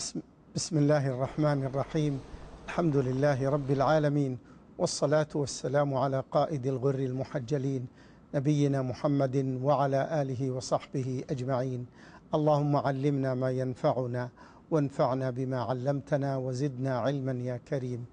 بسم, بسم الله الرحمن الرحيم. الحمد لله رب العالمين والصلاة والسلام على قائد الغر المحجلين نبينا محمد وعلى آله وصحبه أجمعين. اللهم علمنا ما ينفعنا وانفعنا بما علمتنا وزدنا علما يا كريم.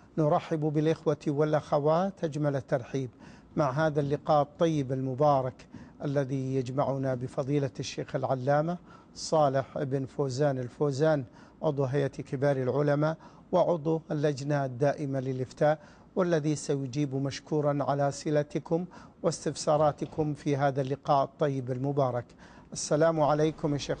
نرحب بالإخوة والأخوات أجمل الترحيب مع هذا اللقاء الطيب المبارك الذي يجمعنا بفضيلة الشيخ العلامة صالح بن فوزان الفوزان عضو هيئة كبار العلماء وعضو اللجنة الدائمة للإفتاء والذي سيجيب مشكورا على أسئلتكم واستفساراتكم في هذا اللقاء الطيب المبارك. السلام عليكم يا شيخ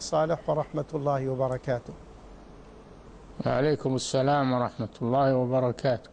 صالح ورحمة الله وبركاته. وعليكم السلام ورحمة الله وبركاته.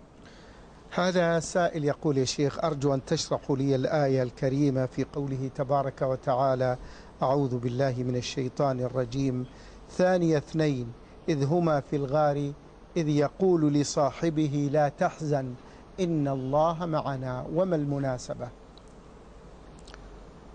هذا سائل يقول يا شيخ أرجو أن تشرحوا لي الآية الكريمة في قوله تبارك وتعالى أعوذ بالله من الشيطان الرجيم. ثاني اثنين إذ هما في الغار إذ يقول لصاحبه لا تحزن إن الله معنا وما المناسبة؟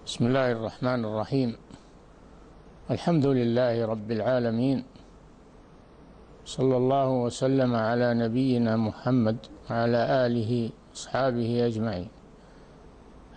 بسم الله الرحمن الرحيم. الحمد لله رب العالمين. صلى الله وسلم على نبينا محمد وعلى آله أصحابه أجمعين.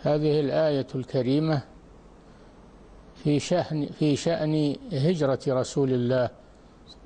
هذه الآية الكريمة في شأن في شأن هجرة رسول الله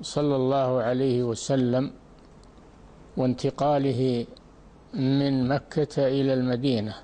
صلى الله عليه وسلم وانتقاله من مكة إلى المدينة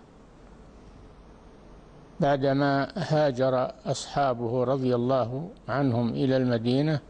بعدما هاجر أصحابه رضي الله عنهم إلى المدينة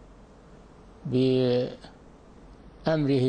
بأمره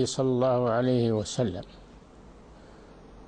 صلى الله عليه وسلم.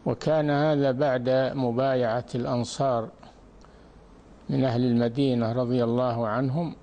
وكان هذا بعد مبايعة الأنصار من أهل المدينة رضي الله عنهم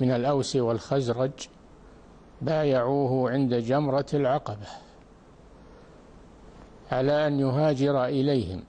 من الأوس والخزرج بايعوه عند جمرة العقبة على أن يهاجر إليهم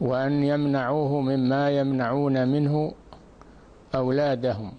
وأن يمنعوه مما يمنعون منه أولادهم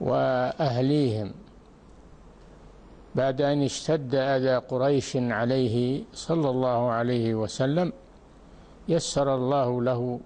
وأهليهم بعد أن اشتد أذى قريش عليه صلى الله عليه وسلم يسر الله له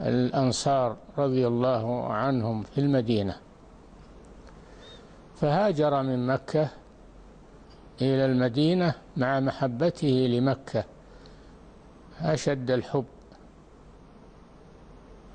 الأنصار رضي الله عنهم في المدينة. فهاجر من مكة إلى المدينة مع محبته لمكة. أشد الحب.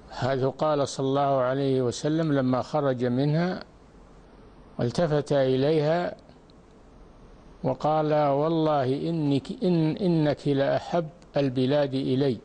هذا قال صلى الله عليه وسلم لما خرج منها والتفت إليها وقال والله إنك إن إنك لأحب البلاد إلي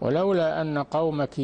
ولولا أن قومك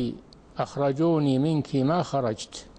أخرجوني منك ما خرجت.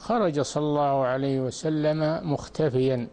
خرج صلى الله عليه وسلم مختفيا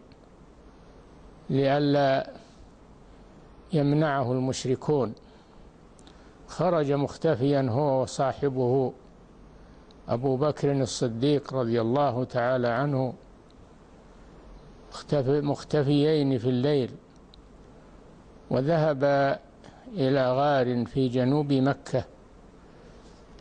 لئلا يمنعه المشركون. خرج مختفيا هو وصاحبه أبو بكر الصديق رضي الله تعالى عنه مختفيين في الليل وذهب إلى غار في جنوب مكة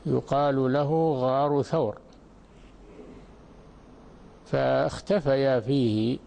يقال له غار ثور. فاختفيا فيه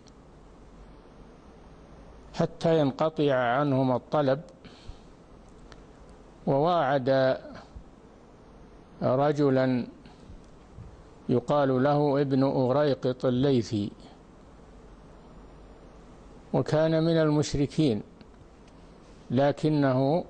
حتى ينقطع عنهما الطلب وواعد رجلا يقال له ابن أغريقط الليثي وكان من المشركين لكنه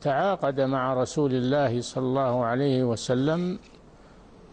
تعاقد مع رسول الله صلى الله عليه وسلم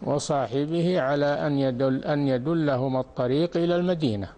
وصاحبه على أن يدل أن يدلهما الطريق إلى المدينة.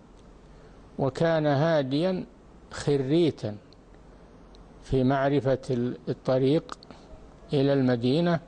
وكان هاديا خريتا في معرفة الطريق إلى المدينة.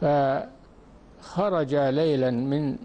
فخرج ليلا من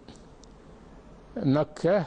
مكة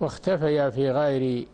واختفيا في غير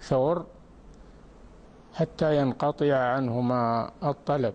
ثور حتى ينقطع عنهما الطلب.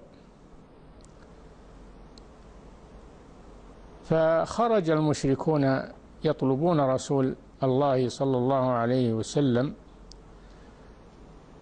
فخرج المشركون يطلبون رسول الله صلى الله عليه وسلم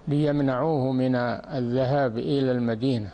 ليمنعوه من الذهاب إلى المدينة.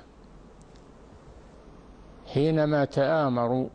حينما تآمروا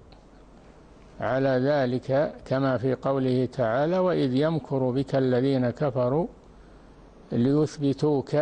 على ذلك كما في قوله تعالى وإذ يمكر بك الذين كفروا ليثبتوك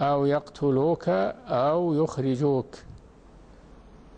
أو يقتلوك أو يخرجوك.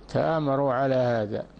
تآمروا على هذا.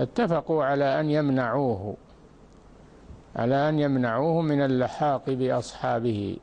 اتفقوا على أن يمنعوه على أن يمنعوه من اللحاق بأصحابه.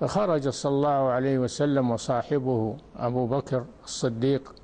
فخرج صلى الله عليه وسلم وصاحبه أبو بكر الصديق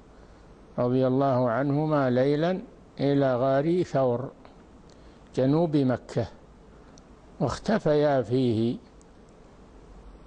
رضي الله عنهما ليلا إلى غار ثور جنوب مكة واختفيا فيه.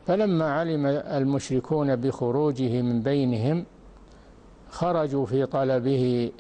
فلما علم المشركون بخروجه من بينهم خرجوا في طلبه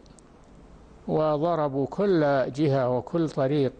وضربوا كل جهة وكل طريق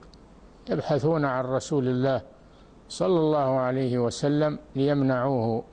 يبحثون عن رسول الله صلى الله عليه وسلم ليمنعوه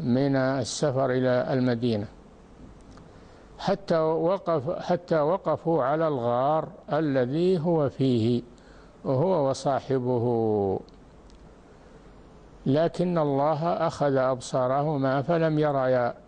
من السفر إلى المدينة. حتى وقف حتى وقفوا على الغار الذي هو فيه وهو وصاحبه. لكن الله أخذ أبصارهما فلم يريا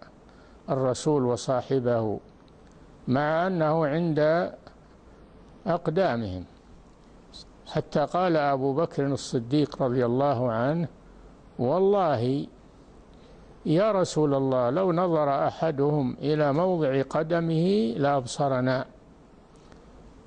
الرسول وصاحبه مع أنه عند أقدامهم. حتى قال أبو بكر الصديق رضي الله عنه والله يا رسول الله لو نظر أحدهم إلى موضع قدمه لأبصرنا.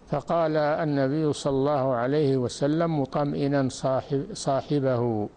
فقال النبي صلى الله عليه وسلم مطمئنا صاحب صاحبه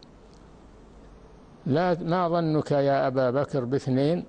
لا ما ظنك يا أبا بكر باثنين؟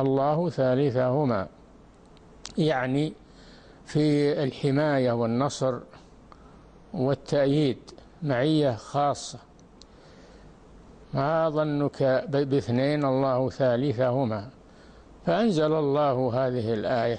الله ثالثهما. يعني في الحماية والنصر والتأييد معية خاصة. ما ظنك باثنين الله ثالثهما؟ فأنزل الله هذه الآية.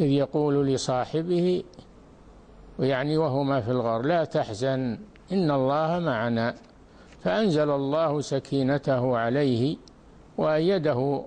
إذ يقول لصاحبه ويعني وهما في الغار لا تحزن إن الله معنا. فأنزل الله سكينته عليه وأيده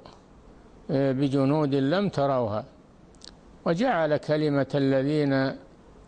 آه، بجنود لم تروها. وجعل كلمة الذين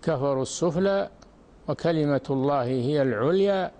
كفروا السفلى وكلمة الله هي العليا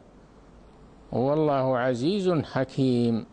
والله عزيز حكيم.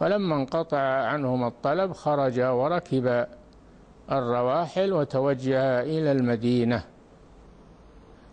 فلما انقطع عنهم الطلب خرج وركب الرواحل وتوجه إلى المدينة.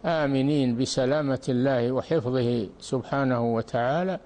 آمنين بسلامة الله وحفظه سبحانه وتعالى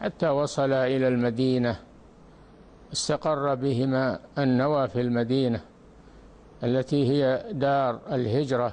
حتى وصل إلى المدينة. استقر بهما النوى في المدينة التي هي دار الهجرة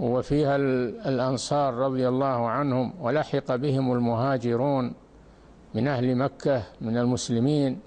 وفيها الأنصار رضي الله عنهم ولحق بهم المهاجرون من أهل مكة من المسلمين.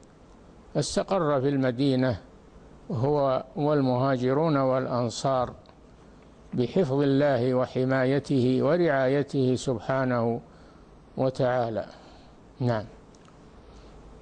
استقر في المدينة هو والمهاجرون والأنصار بحفظ الله وحمايته ورعايته سبحانه وتعالى. نعم.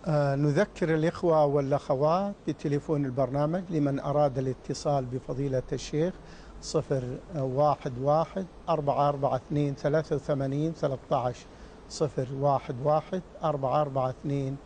نذكر الإخوة والأخوات بتليفون البرنامج لمن أراد الاتصال بفضيلة الشيخ صفر واحد واحد أربعة أربعة اثنين ثلاثة وثمانين ثلاثة عشر. صفر واحد واحد أربعة أربعة اثنين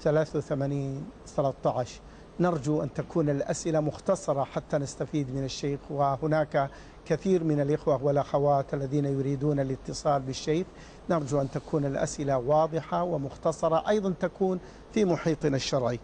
ثلاثة وثمانين ثلاثة عشر. نرجو أن تكون الأسئلة مختصرة حتى نستفيد من الشيخ وهناك كثير من الإخوة والأخوات الذين يريدون الاتصال بالشيخ. نرجو أن تكون الأسئلة واضحة ومختصرة أيضا تكون في محيطنا الشرعي.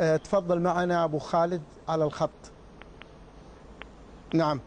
أه، تفضل معنا أبو خالد على الخط. نعم.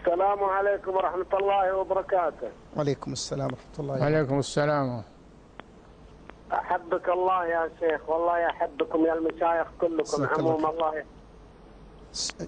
السلام عليكم ورحمة الله وبركاته. وعليكم السلام ورحمة الله وبركاته. وعليكم السلام. أحبك الله يا شيخ والله يحبكم يا المشايخ كلكم عموم الله.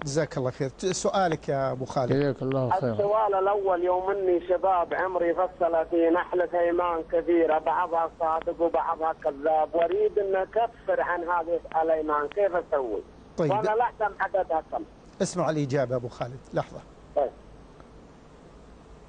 جزاك الله خير. سؤالك يا أبو خالد. جزاك الله خير السؤال الأول يوم أني شباب عمري فصل في نحلة أيمان كثيرة بعضها صادق وبعضها كذاب وأريد أن أكفر عن هذه الأيمان كيف أسوي؟ طيب. وأنا لا أحسن عددها كم. اسمع الإجابة أبو خالد. لحظة. طيب.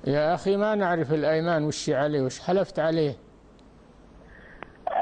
يا أخي ما نعرف الأيمان وش عليه وش حلفت عليه.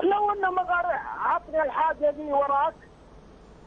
لو أنه مغار عطني الحاجة دي وراك.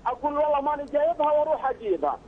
أقول والله ماني جايبها وأروح أجيبها.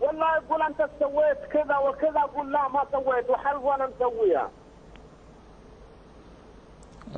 ولا يقول أنت سويت كذا وكذا أقول لا ما سويت وحلف وأنا مسويها.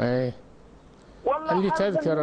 إيه. والله اللي تذكر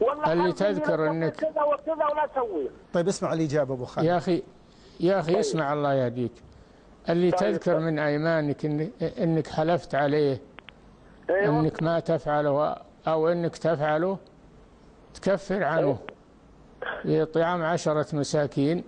والله اللي تذكر انك كذا وكذا ولا أسوي طيب اسمع الإجابة أبو خالد. يا أخي يا أخي اسمع الله يهديك. اللي طيب. تذكر طيب. من أيمانك إنك حلفت عليه أيوة. إنك ما تفعله أو إنك تفعله؟ تكفر عنه. بإطعام عشرة مساكين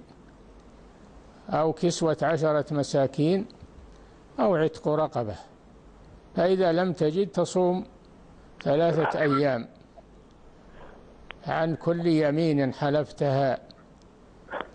أو كسوة عشرة مساكين أو عتق رقبة. فإذا لم تجد تصوم ثلاثة أيام. عن كل يمين حلفتها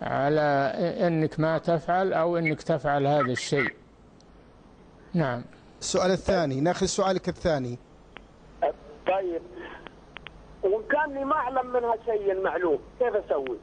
على أنك ما تفعل أو أنك تفعل هذا الشيء. نعم. السؤال الثاني ناخذ سؤالك الثاني. طيب. وإن كاني ما أعلم منها شيء معلوم كيف أسوي؟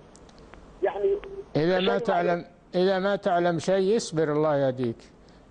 يعني إذا ما تعلم إذا ما تعلم شيء اصبر الله يهديك.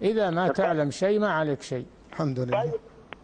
إذا ما تعلم شيء ما عليك شيء. الحمد لله. طيب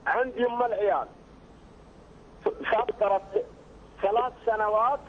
عندي أم العيال. فترت ثلاث سنوات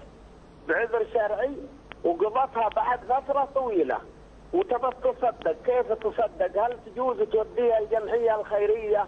بعذر شرعي وقضتها بعد فترة طويلة. وتبت تصدق. كيف تصدق؟ هل تجوز توديها الجمعية الخيرية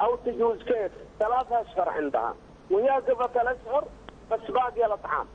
أو تجوز كيف؟ ثلاث أشهر عندها. وهي قضت الاشهر بس باقي الأطعام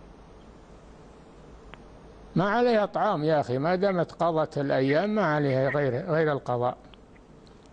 ما عليها طعام يا أخي ما دامت قضت الأيام ما عليها غير غير القضاء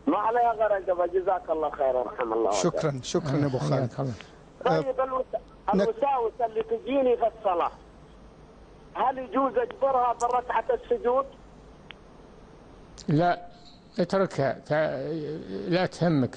ما عليها غير القضاء جزاك الله خير رحم الله. شكرا شكرا أبو خالد. طيب الوس- الوساوس اللي تجيني في الصلاة هل يجوز أجبرها بركعة السجود؟ لا اتركها لا تهمك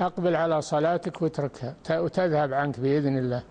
أقبل على صلاتك واتركها. وتذهب عنك بإذن الله.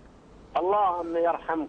اللهم يرحمك.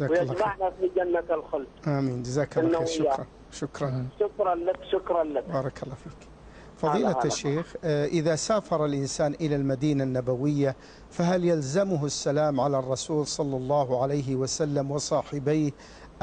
ويجمعنا في جنة الخلد. آمين. جزاك الله خير. شكرا. شكرا. شكرا لك شكرا لك. بارك الله فيك. فضيلة. الشيخ آه، إذا سافر الإنسان إلى المدينة النبوية فهل يلزمه السلام على الرسول صلى الله عليه وسلم وصاحبيه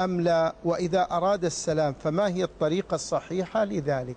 أم لا؟ وإذا أراد السلام فما هي الطريقة الصحيحة لذلك؟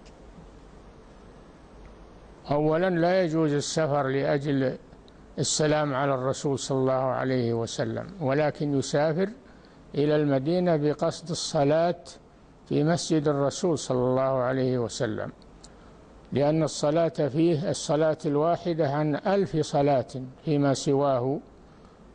أولا لا يجوز السفر لأجل السلام على الرسول صلى الله عليه وسلم ولكن يسافر إلى المدينة بقصد الصلاة في مسجد الرسول صلى الله عليه وسلم لأن الصلاة فيه الصلاة الواحدة عن ألف صلاة فيما سواه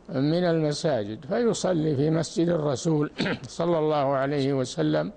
من المساجد فيصلي في مسجد الرسول صلى الله عليه وسلم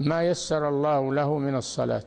ما يسر الله له من الصلاة.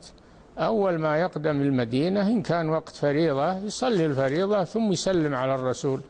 أول ما يقدم المدينة إن كان وقت فريضة يصلي الفريضة ثم يسلم على الرسول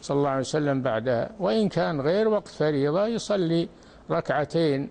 صلى الله عليه وسلم بعدها. وإن كان غير وقت فريضة يصلي ركعتين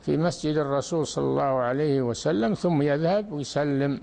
في مسجد الرسول صلى الله عليه وسلم ثم يذهب ويسلم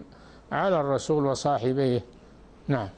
على الرسول وصاحبيه. نعم.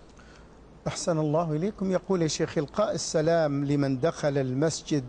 أحسن الله إليكم. يقول يا شيخ إلقاء السلام لمن دخل المسجد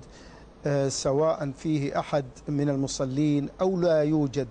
آه، سواء فيه أحد من المصلين أو لا يوجد؟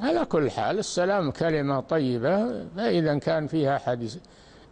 على كل حال السلام كلمة طيبة فإذا كان فيها أحد يس-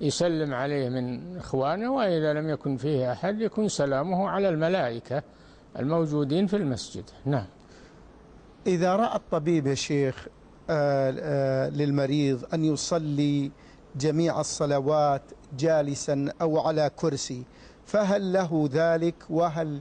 يسلم عليه من إخوانه وإذا لم يكن فيه أحد يكون سلامه على الملائكة الموجودين في المسجد. نعم. إذا رأى الطبيب يا شيخ آه، آه، للمريض أن يصلي جميع الصلوات جالسا أو على كرسي فهل له ذلك؟ وهل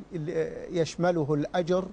يشمله الأجر؟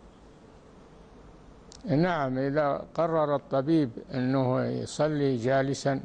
نعم إذا قرر الطبيب أنه يصلي جالسا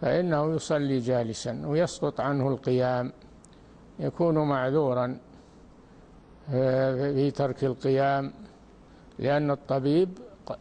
فإنه يصلي جالسا ويسقط عنه القيام يكون معذورا آه، في ترك القيام لأن الطبيب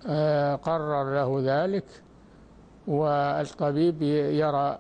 آه، قرر له ذلك والطبيب يرى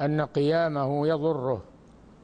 أن قيامه يضره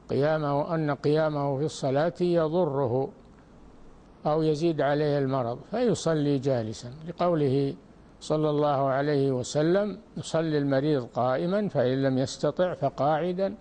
قيامه أن قيامه في الصلاة يضره. أو يزيد عليه المرض فيصلي جالسا. لقوله صلى الله عليه وسلم يصلي المريض قائما فإن لم يستطع فقاعدا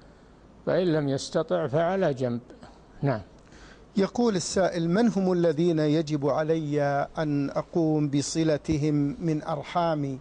فإن لم يستطع فعلى جنب. نعم. يقول السائل من هم الذين يجب علي أن أقوم بصلتهم من أرحامي؟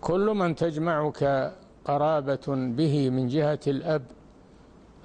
كل من تجمعك قرابة به من جهة الأب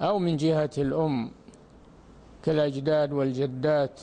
أو من جهة الأم كالأجداد والجدات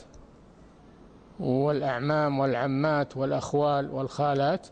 والأعمام والعمات والأخوال والخالات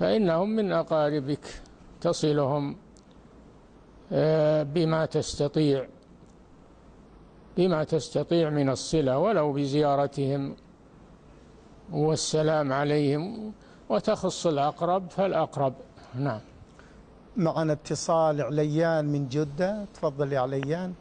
فإنهم من أقاربك تصلهم آه، بما تستطيع بما تستطيع من الصلة ولو بزيارتهم والسلام عليهم وتخص الأقرب فالأقرب. نعم. معنا اتصال عليان من جدة. تفضل يا عليان.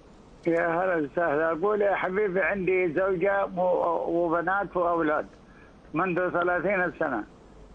يا هلا وسهلا. أقول يا حبيبي عندي زوجة وبنات وأولاد منذ 30 سنة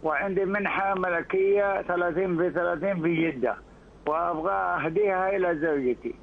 وعندي منحة ملكية 30 في 30 في جدة وأبغى أهديها إلى زوجتي.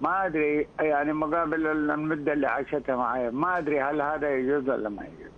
ما أدري يعني مقابل المدة اللي عاشتها معي ما أدري هل هذا يجوز ولا ما يجوز.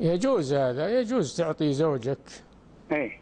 يجوز هذا يجوز تعطي زوجك إيه.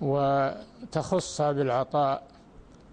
وتخصها بالعطاء.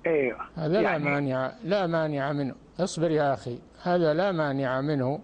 إيوه. هذا لا يعني- مانع لا مانع منه. اصبر يا أخي هذا لا مانع منه.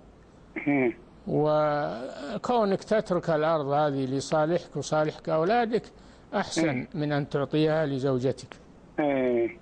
وكونك تترك الأرض هذه لصالحك وصالحك أولادك أحسن من أن تعطيها لزوجتك. إيه.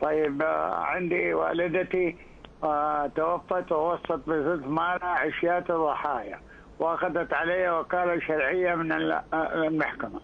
طيب آه، عندي والدتي آه، توفت ووصت بثلث مالها عشيات الضحايا وأخذت عليها وكالة شرعية من آه، المحكمة.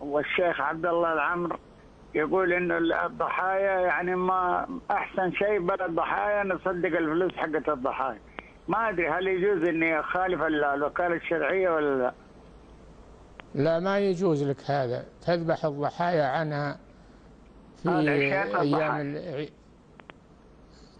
والشيخ عبد الله العمر يقول انه الضحايا يعني ما أحسن شيء بلا الضحايا نصدق الفلوس حقت الضحايا ما أدري هل يجوز إني أخالف ال- الوكالة الشرعية ولا لا؟ لا ما يجوز لك هذا تذبح الضحايا عنها في أيام الضحايا.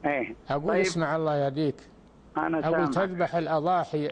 إيه أقول طيب. اسمع الله يهديك أنا أقول سامع تذبح الأضاحي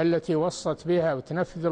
التي وصت بها وتنفذ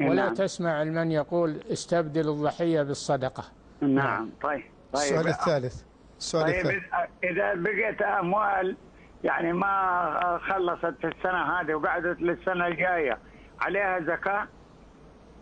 الوصية ولا نعم. تسمع من يقول استبدل الضحية بالصدقة. نعم طيب السؤال طيب الثالث. السؤال طيب الثالث. إذا بقيت أموال يعني ما خلصت في السنة هذه وقعدت للسنة الجاية عليها زكاة؟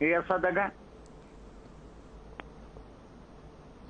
هي صدقة؟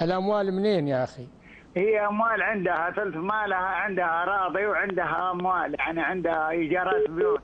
الأموال منين يا أخي؟ هي أموال عندها ثلث مالها عندها أراضي وعندها أموال يعني عندها إيجارات بيوت.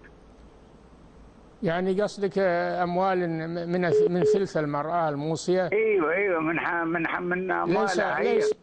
يعني قصدك أموال من من ثلث المرأة الموصية؟ أيوه أيوه من ح من من ليس اموالها هي ليس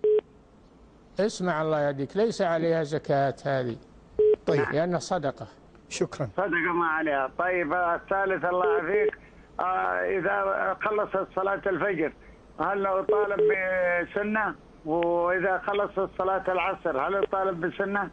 اسمع الله يهديك ليس عليها زكاة هذه. طيب لأنها صدقة. شكرا. صدقة ما عليها. طيب الثالث الله يعافيك. آه إذا خلصت صلاة الفجر هل لو طالب بسنة؟ وإذا خلصت صلاة العصر هل يطالب بسنة؟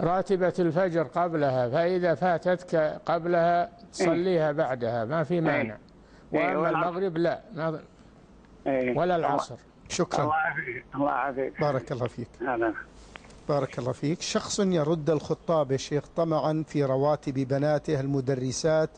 راتبة الفجر قبلها فإذا فاتتك قبلها تصليها بعدها ما في مانع. إيه، وأما. المغرب لا ما إيه. ولا العصر. شكرا. الله يعافيك الله يعافيك. بارك الله فيك. هذا بارك الله فيك. شخص يرد الخطاب يا شيخ طمعا في رواتب بناته المدرسات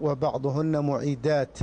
وبعضهن معيدات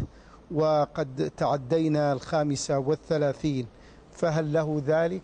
وقد تعدينا الخامسة والثلاثين فهل له ذلك؟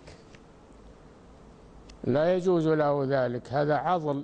لا يجوز له ذلك. هذا عضل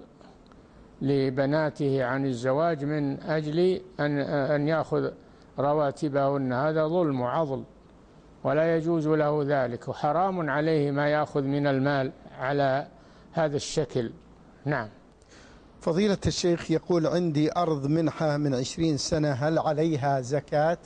لبناته عن الزواج من أجل أن أن يأخذ رواتبهن. هذا ظلم وعضل ولا يجوز له ذلك. وحرام عليه ما يأخذ من المال على هذا الشكل. نعم. فضيلة الشيخ يقول عندي أرض منحة من عشرين سنة هل عليها زكاة؟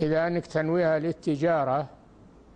إذا أنك تنويها للتجارة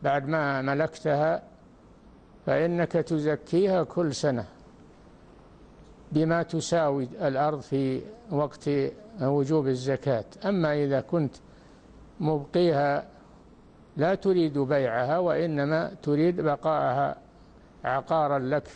بعد ما ملكتها فإنك تزكيها كل سنة بما تساوي الأرض في وقت وجوب الزكاة. أما إذا كنت مبقيها لا تريد بيعها وإنما تريد بقاءها عقارا لك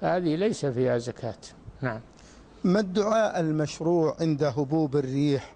هذه ليس فيها زكاة. نعم. ما الدعاء المشروع عند هبوب الريح؟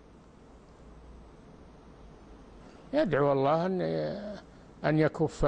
يدعو الله أن أن يكف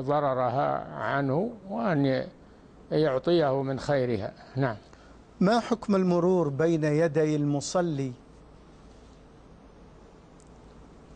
ضررها عنه وأن يعطيه من خيرها. نعم. ما حكم المرور بين يدي المصلي؟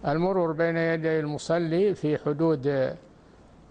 المرور بين يدي المصلي في حدود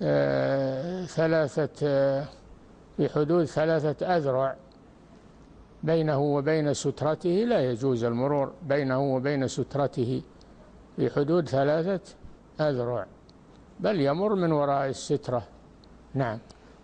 آه، ثلاثة آه، في حدود ثلاثة أذرع. بينه وبين سترته لا يجوز المرور. بينه وبين سترته في حدود ثلاثة أذرع. بل يمر من وراء السترة. نعم.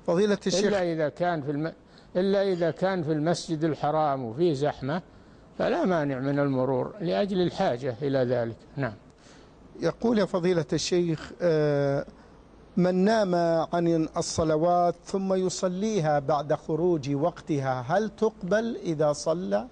فضيلة الشيخ إلا إذا كان في الم... إلا إذا كان في المسجد الحرام وفيه زحمة فلا مانع من المرور لأجل الحاجة إلى ذلك. نعم. يقول يا فضيلة الشيخ آه، من نام عن الصلوات ثم يصليها بعد خروج وقتها هل تقبل إذا صلى؟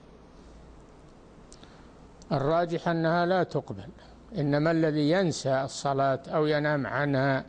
الراجح أنها لا تقبل. إنما الذي ينسى الصلاة أو ينام عنها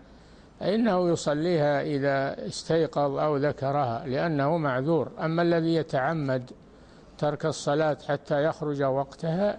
فإنه يصليها إذا استيقظ أو ذكرها لأنه معذور. أما الذي يتعمد ترك الصلاة حتى يخرج وقتها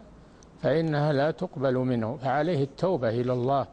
فإنها لا تقبل منه فعليه التوبة إلى الله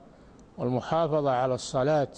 والمحافظة على الصلاة.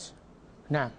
نعم.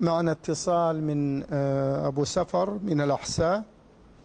معنا اتصال من آه، أبو سفر من الأحساء.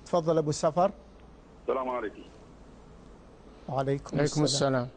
تفضل أبو سفر. السلام عليكم. وعليكم عليكم السلام. السلام.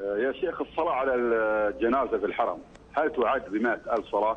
يا شيخ الصلاة على الجنازة في الحرم هل تعد بمائة ألف صلاة؟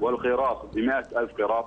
والقراط بمائة ألف قراط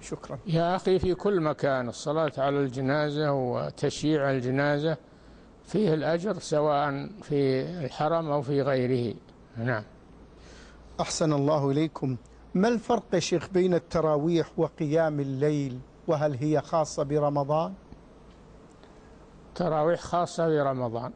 شكرا. يا أخي في كل مكان الصلاة على الجنازة وتشييع الجنازة فيه الأجر سواء في الحرم أو في غيره. نعم. أحسن الله إليكم. ما الفرق يا شيخ بين التراويح وقيام الليل؟ وهل هي خاصة برمضان؟ تراويح خاصة برمضان.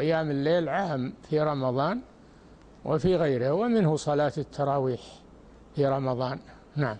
قيام الليل عام في رمضان وفي غيره ومنه صلاة التراويح في رمضان. نعم.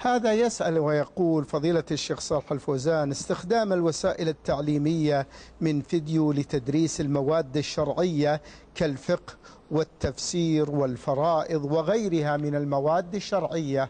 هذا يسأل ويقول فضيلة الشيخ صالح الفوزان استخدام الوسائل التعليمية من فيديو لتدريس المواد الشرعية كالفقه والتفسير والفرائض وغيرها من المواد الشرعية؟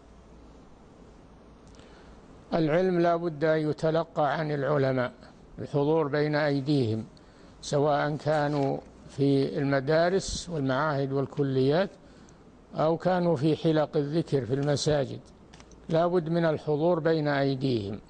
العلم لا بد أن يتلقى عن العلماء الحضور بين أيديهم. سواء كانوا في المدارس والمعاهد والكليات أو كانوا في حلق الذكر في المساجد. لا بد من الحضور بين أيديهم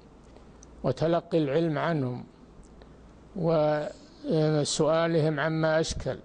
وتلقي العلم عنهم وسؤالهم عما أشكل.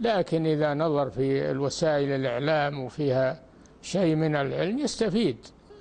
لكن إذا نظر في الوسائل الإعلام وفيها شيء من العلم يستفيد.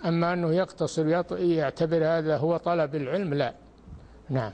أما أنه يقتصر يعتبر هذا هو طلب العلم لا. نعم.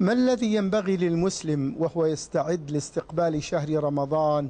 ما الذي ينبغي للمسلم وهو يستعد لاستقبال شهر رمضان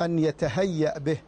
أن يتهيأ به؟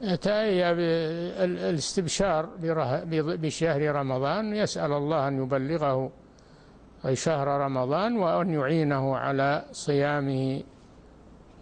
يتهيأ بالاستبشار بشهر رمضان. يسأل الله أن يبلغه شهر رمضان وأن يعينه على صيامه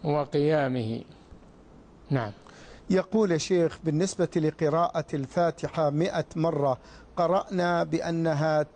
وقيامه. نعم. يقول يا شيخ بالنسبة لقراءة الفاتحة مئة مرة قرأنا بأنها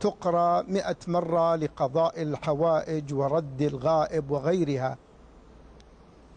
تقرأ مئة مرة لقضاء الحوائج ورد الغائب وغيرها.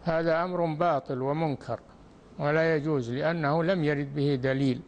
هذا أمر باطل ومنكر ولا يجوز لأنه لم يرد به دليل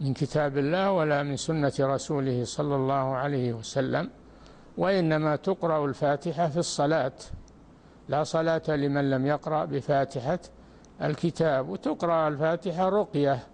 من كتاب الله ولا من سنة رسوله صلى الله عليه وسلم وإنما تقرأ الفاتحة في الصلاة. لا صلاة لمن لم يقرأ بفاتحة الكتاب وتقرأ الفاتحة رقية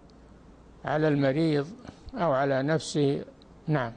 على المريض أو على نفسه نعم.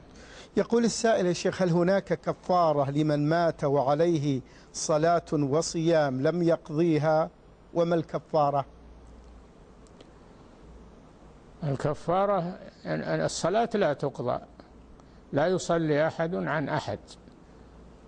يقول السائل يا شيخ هل هناك كفارة لمن مات وعليه صلاة وصيام لم يقضيها؟ وما الكفارة؟ الكفارة الصلاة لا تقضى لا يصلي أحد عن أحد.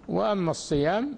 وأما الصيام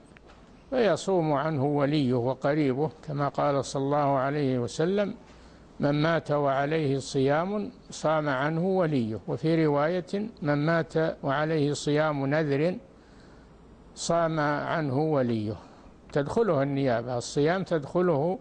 فيصوم عنه وليه وقريبه كما قال صلى الله عليه وسلم من مات وعليه صيام صام عنه وليه. وفي رواية من مات وعليه صيام نذر صام عنه وليه. تدخله النيابة. الصيام تدخله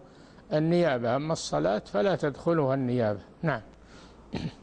النيابة. أما الصلاة فلا تدخلها النيابة. نعم.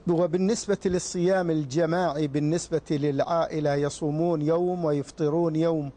وبالنسبة للصيام الجماعي بالنسبة للعائلة يصومون يوم ويفطرون يوم.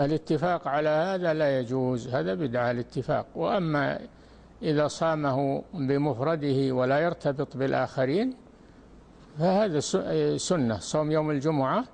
الاتفاق على هذا لا يجوز. هذا بدعة الاتفاق. وأما إذا صامه بمفرده ولا يرتبط بالآخرين فهذا سنة صوم يوم الجمعة.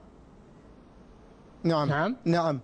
نعم. نعم, نعم.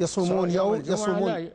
يصومون يوم, يوم يصومون لا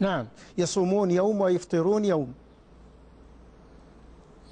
نعم. يصومون يوم ويفطرون يوم.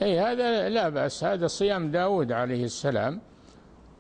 أي هذا لا بأس. هذا صيام داود عليه السلام.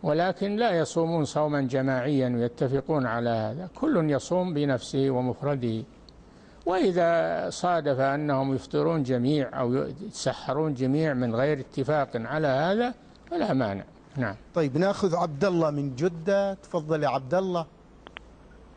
ولكن لا يصومون صوما جماعيا ويتفقون على هذا. كل يصوم بنفسه ومفرده. وإذا صادف أنهم يفطرون جميع أو يتسحرون جميع من غير اتفاق على هذا فلا مانع. نعم. طيب نأخذ عبد الله من جدة. تفضل يا عبد الله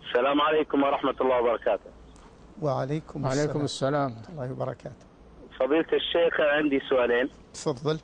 السلام عليكم ورحمة الله وبركاته. وعليكم السلام. وعليكم السلام. الله وبركاته. فضيلة الشيخ عندي سؤالين. تفضل.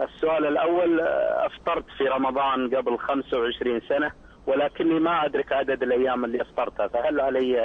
السؤال الأول أفطرت في رمضان قبل 25 سنة ولكني ما أدرك عدد الأيام اللي أفطرتها فهل علي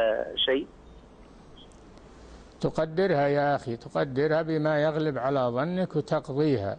شيء؟ تقدرها يا أخي تقدرها بما يغلب على ظنك وتقضيها.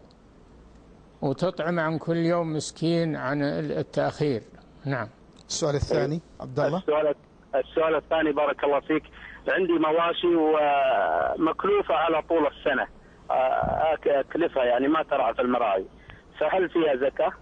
وتطعم عن كل يوم مسكين عن التأخير. نعم. السؤال الثاني عبد الله؟ السؤال السؤال الثاني بارك الله فيك. عندي مواشي ومكلوفة على طول السنة. أكلفها يعني ما ترعى في المراعي. فهل فيها زكاة؟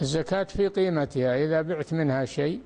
الزكاة في قيمتها إذا بعت منها شيء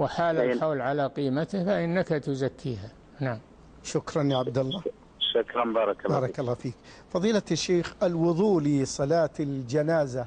وحال الحول على قيمته فإنك تزكيها. نعم. شكرا يا عبد الله. شكرا بارك الله بارك الله فيك. فضيلة الشيخ الوضوء لصلاة الجنازة.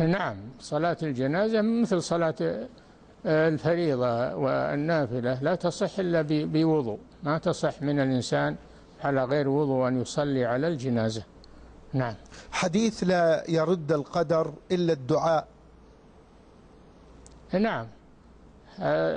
نعم صلاة الجنازة مثل صلاة الفريضة والنافلة. لا تصح إلا بوضوء. ما تصح من الإنسان على غير وضوء أن يصلي على الجنازة. نعم. حديث لا يرد القدر إلا الدعاء. نعم.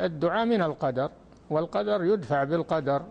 الدعاء من القدر والقدر يدفع بالقدر.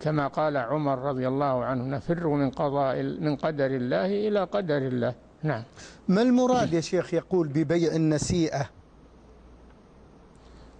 كما قال عمر رضي الله عنه نفر من قضاء من قدر الله إلى قدر الله. نعم. ما المراد يا شيخ يقول ببيع النسيئة؟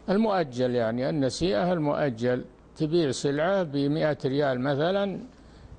المؤجل يعني النسيئة المؤجل. تبيع سلعة بمئة ريال مثلا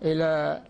إلى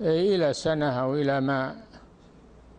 إلى سنة أو إلى ما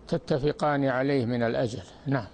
تتفقان عليه من الأجل. نعم.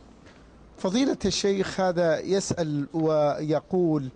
فضيلة الشيخ هذا يسأل ويقول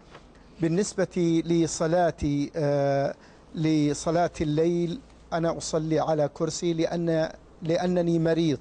بالنسبة لصلاة آه، لصلاة الليل أنا أصلي على كرسي لأن لأنني مريض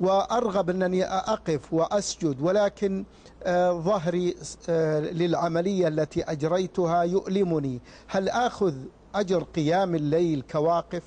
وأرغب أنني أقف وأسجد ولكن آه، ظهري آه، للعملية التي أجريتها يؤلمني هل آخذ أجر قيام الليل كواقف؟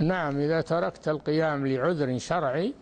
نعم إذا تركت القيام لعذر شرعي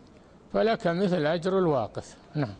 فلك مثل أجر الواقف. نعم.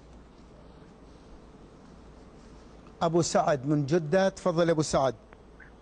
أبو سعد من جدة. تفضل أبو سعد.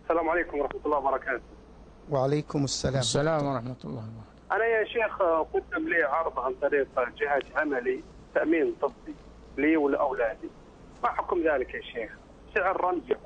السلام عليكم ورحمة الله وبركاته. وعليكم السلام. السلام ورحمة الله وبركاته. أنا يا شيخ قدم لي عرض عن طريق جهة عملي تأمين طبي لي ولأولادي. ما حكم ذلك يا شيخ؟ سعر رمزي.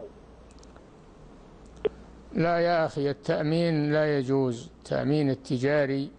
لا يا أخي التأمين لا يجوز. التأمين التجاري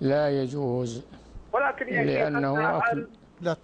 لا يجوز. ولكن يا لأنه أكل,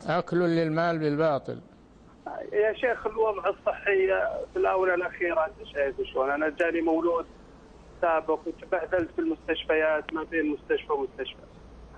أكل للمال بالباطل. يا شيخ الوضع الصحي في الآونة الأخيرة أنت شايف شلون؟ أنا جاني مولود سابق وتبهدلت في المستشفيات ما بين مستشفى ومستشفى.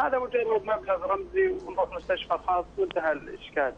هذا مجرد مبلغ رمزي ونروح مستشفى خاص وانتهى الإشكال.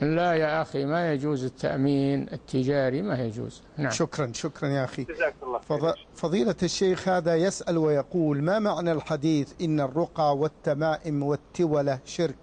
لا يا أخي ما يجوز التأمين التجاري ما يجوز. نعم. شكرا شكرا يا أخي. جزاك الله فض... فضيلة الشيخ هذا يسأل ويقول ما معنى الحديث إن الرقى والتمائم والتولة شرك؟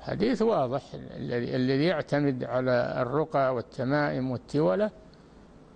حديث واضح. الذي الذي يعتمد على الرقى والتمائم والتولة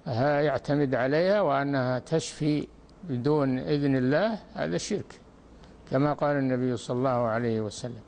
يعتمد عليها وأنها تشفي بدون إذن الله هذا شرك كما قال النبي صلى الله عليه وسلم.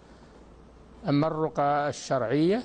أما الرقى الشرعية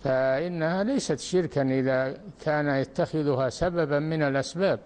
فإنها ليست شركا إذا كان يتخذها سببا من الأسباب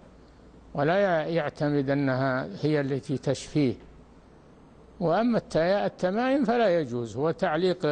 ولا يعتمد أنها هي التي تشفيه. وأما التمائم فلا يجوز. هو تعليق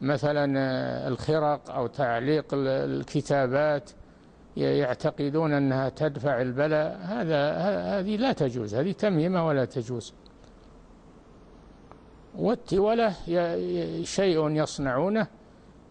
مثلا الخرق أو تعليق الكتابات يعتقدون أنها تدفع البلاء. هذا هذه لا تجوز هذه تميمة ولا تجوز. والتولة شيء يصنعونه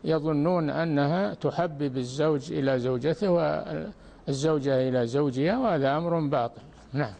يظنون أنها تحبب الزوج إلى زوجته والزوجة إلى زوجها وهذا أمر باطل. نعم.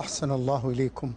أحسن الله إليكم.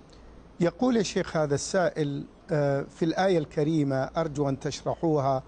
يقول يا شيخ هذا السائل آه، في الآية الكريمة أرجو أن تشرحوها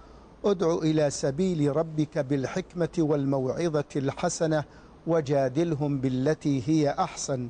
ادع إلى سبيل ربك بالحكمة والموعظة الحسنة وجادلهم بالتي هي أحسن.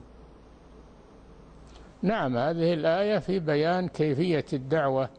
نعم هذه الآية في بيان كيفية الدعوة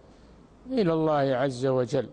إلى الله عز وجل.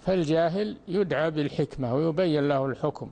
فالجاهل يدعى بالحكمة ويبين له الحكم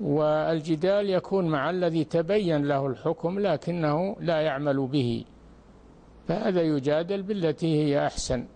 والجدال يكون مع الذي تبين له الحكم لكنه لا يعمل به. فهذا يجادل بالتي هي أحسن.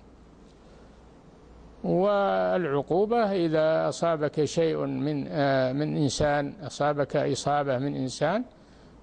والعقوبة إذا أصابك شيء من آه، من إنسان أصابك إصابة من إنسان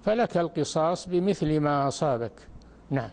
فلك القصاص بمثل ما أصابك. نعم.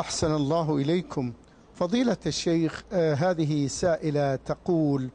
أحسن الله إليكم. فضيلة الشيخ آه هذه سائلة تقول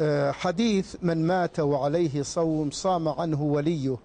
آه حديث من مات وعليه صوم صام عنه وليه.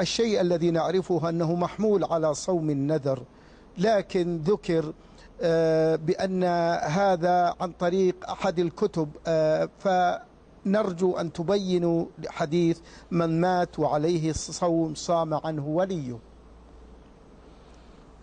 الشيء الذي نعرفه أنه محمول على صوم النذر لكن ذكر آه بأن هذا عن طريق أحد الكتب آه نرجو أن تبينوا حديث من مات وعليه صوم صام عنه وليه.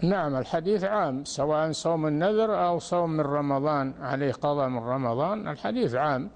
نعم الحديث عام سواء صوم النذر أو صوم من رمضان عليه قضاء من رمضان. الحديث عام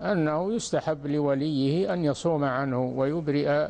أنه يستحب لوليه أن يصوم عنه ويبرئ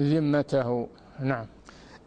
ذمته. نعم.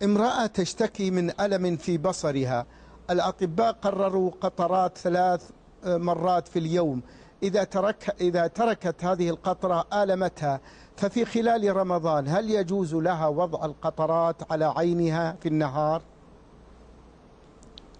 امرأة تشتكي من ألم في بصرها. الأطباء قرروا قطرات ثلاث مرات في اليوم إذا ترك إذا تركت هذه القطرة آلمتها ففي خلال رمضان هل يجوز لها وضع القطرات على عينها في النهار؟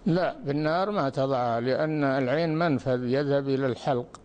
لا بالنهار ما تضعها لأن العين منفذ يذهب إلى الحلق.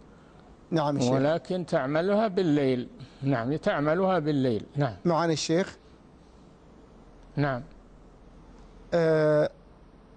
نعم الشيخ. ولكن تعملها بالليل. نعم تعملها بالليل. نعم. معنا الشيخ؟ نعم. آه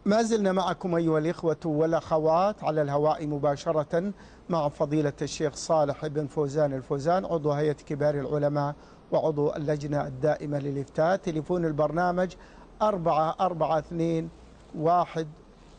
ما زلنا معكم أيها الإخوة والأخوات على الهواء مباشرة. مع فضيلة الشيخ صالح بن فوزان الفوزان عضو هيئة كبار العلماء وعضو اللجنة الدائمة للإفتاء. تليفون البرنامج أربعة أربعة اثنين واحد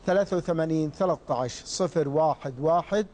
ثلاثة وثمانين ثلاثة عشر صفر واحد واحد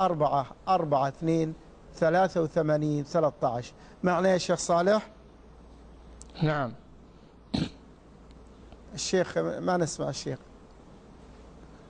أربعة أربعة اثنين ثلاثة وثمانين ثلاثة عشر. معنا يا شيخ صالح؟ نعم. الشيخ ما نسمع الشيخ؟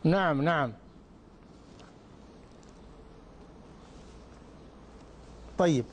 نعم نعم. طيب.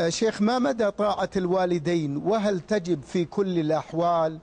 آه، شيخ ما مدى طاعة الوالدين؟ وهل تجب في كل الأحوال؟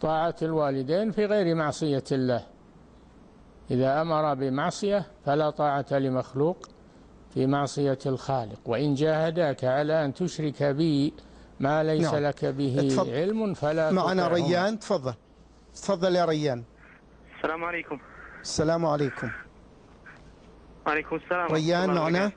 طاعة الوالدين في غير معصية الله. إذا أمر بمعصية فلا طاعة لمخلوق في معصية الخالق. وإن جاهداك على أن تشرك بي ما ليس نعم. لك به اتفضل. علم فلا معنا. ريان تفضل. تفضل يا ريان. السلام عليكم. السلام عليكم. وعليكم السلام ريان معنا.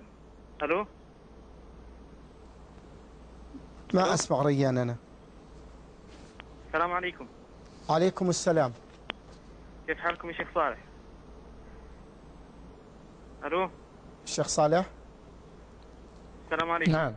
ألو؟ ما أسمع ريان أنا. السلام عليكم. عليكم السلام. كيف حالكم يا شيخ صالح؟ ألو؟ الشيخ صالح؟ السلام عليكم. نعم.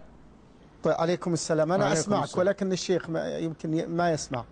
طيب عليكم السلام. أنا وعليكم أسمعك السلام. ولكن الشيخ ما يمكن ما يسمع.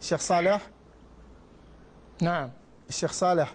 الشيخ صالح؟ نعم. الشيخ صالح؟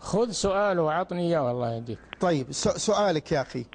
خذ سؤال وعطني إياه والله يهديك. طيب س- سؤالك يا أخي.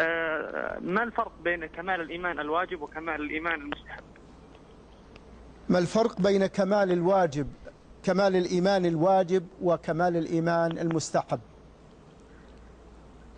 آه ما الفرق بين كمال الإيمان الواجب وكمال الإيمان المستحب؟ ما الفرق بين كمال الواجب كمال الإيمان الواجب وكمال الإيمان المستحب؟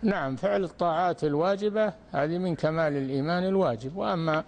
نعم فعل الطاعات الواجبة هذه من كمال الإيمان الواجب وأما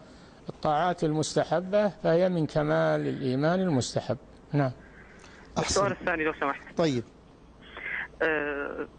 الطاعات المستحبة فهي من كمال الإيمان المستحب. نعم. السؤال الثاني لو سمحت. طيب.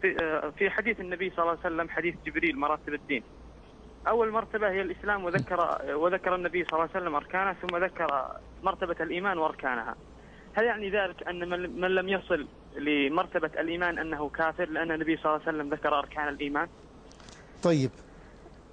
في آه، في حديث النبي صلى الله عليه وسلم حديث جبريل مراتب الدين. أول مرتبة هي الإسلام وذكر وذكر النبي صلى الله عليه وسلم أركانه ثم ذكر مرتبة الإيمان وأركانها. هل يعني ذلك أن من من لم يصل لمرتبة الإيمان أنه كافر لأن النبي صلى الله عليه وسلم ذكر أركان الإيمان؟ طيب.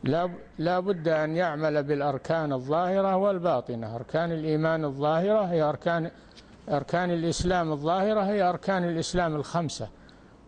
لا لا بد أن يعمل بالأركان الظاهرة والباطنة. أركان الإيمان الظاهرة هي أركان أركان الإسلام الظاهرة هي أركان الإسلام الخمسة.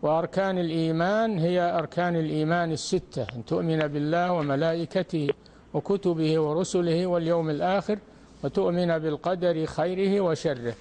وأركان الإيمان هي أركان الإيمان الستة أن تؤمن بالله وملائكته وكتبه ورسله واليوم الآخر وتؤمن بالقدر خيره وشره.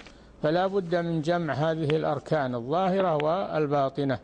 فلا بد من جمع هذه الأركان الظاهرة والباطنة.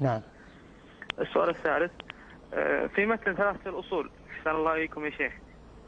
نعم. السؤال الثالث آه، في متن ثلاثة الأصول أحسن الله إليكم يا شيخ.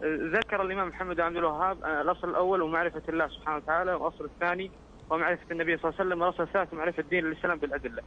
آه، ذكر الإمام محمد عبد الوهاب آه، الأصل الأول ومعرفة الله سبحانه وتعالى والأصل الثاني ومعرفة النبي صلى الله عليه وسلم والأصل الثالث معرفة دين الإسلام بالأدلة.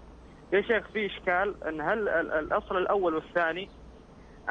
يا شيخ في إشكال أن هل ال- الأصل الأول والثاني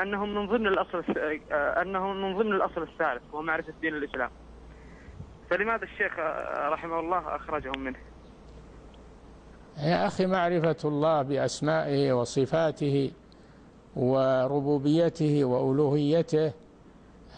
أنهم من ضمن الأصل الث- آه، أنهم من ضمن الأصل الثالث وهو معرفة دين الإسلام. فلماذا الشيخ آه، رحمه الله أخرجهم منه؟ يا أخي معرفة الله بأسمائه وصفاته وربوبيته وألوهيته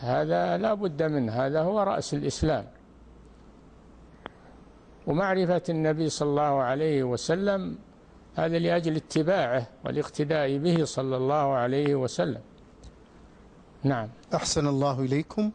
هذا لا بد منه هذا هو رأس الإسلام. ومعرفة النبي صلى الله عليه وسلم هذا لأجل اتباعه والاقتداء به صلى الله عليه وسلم. نعم. أحسن الله إليكم.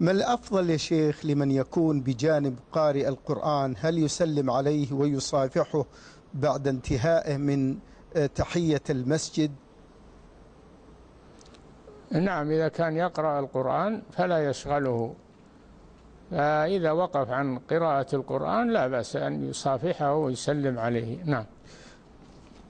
ما الأفضل يا شيخ لمن يكون بجانب قارئ القرآن؟ هل يسلم عليه ويصافحه بعد انتهائه من آه، تحية المسجد؟ نعم إذا كان يقرأ القرآن فلا يشغله. فإذا وقف عن قراءة القرآن لا بأس أن يصافحه ويسلم عليه. نعم.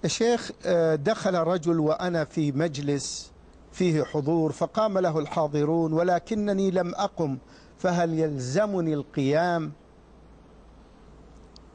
شيخ آه، دخل رجل وأنا في مجلس فيه حضور فقام له الحاضرون ولكنني لم أقم فهل يلزمني القيام؟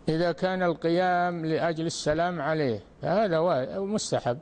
إذا كان القيام لأجل السلام عليه فهذا مستحب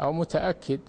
أو متأكد.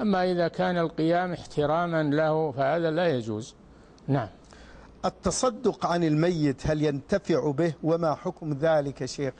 أما إذا كان القيام احتراما له فهذا لا يجوز. نعم. التصدق عن الميت هل ينتفع به؟ وما حكم ذلك شيخ؟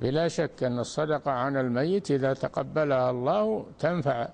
بلا شك أن الصدقة عن الميت إذا تقبلها الله تنفع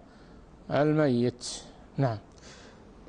الميت. نعم.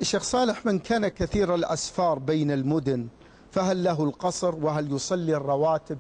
الشيخ صالح من كان كثير الأسفار بين المدن فهل له القصر وهل يصلي الرواتب؟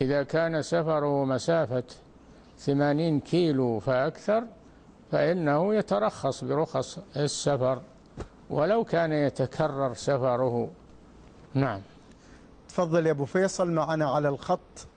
إذا كان سفره مسافة ثمانين كيلو فأكثر فإنه يترخص برخص السفر ولو كان يتكرر سفره. نعم. تفضل يا أبو فيصل معنا على الخط.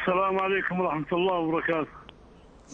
السلام عليكم ورحمة الله وبركاته.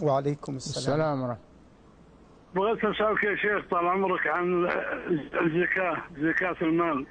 وعليكم السلام. السلام ورحمة بغيت أسألك يا شيخ طال عمرك عن الزكاة زكاة المال.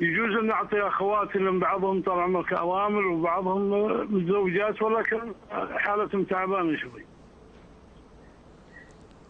يجوز أن نعطي أخواتي لأن بعضهم طال عمرك أوامر وبعضهم متزوجات ولكن حالتهم تعبانة شوي.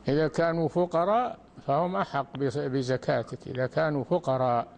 إذا كانوا فقراء فهم أحق بز- بزكاتك. إذا كانوا فقراء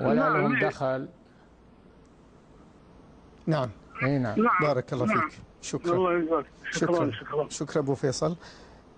ولا نعم. لهم دخل نعم. أي نعم. نعم. بارك الله نعم. فيك. شكرا. الله يجزاك. شكرا. شكرا. شكرا. شكرا. أبو فيصل.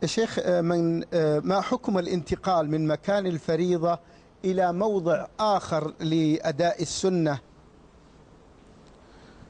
الشيخ آه، من آه، ما حكم الانتقال من مكان الفريضة إلى موضع آخر لأداء السنة؟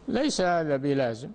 ليس هذا بلازم.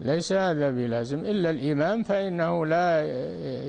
ليس هذا بلازم. إلا الإمام فإنه لا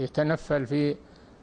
يتنفل في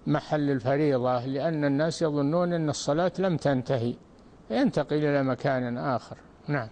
محل الفريضة لأن الناس يظنون أن الصلاة لم تنتهي. ينتقل إلى مكان آخر. نعم.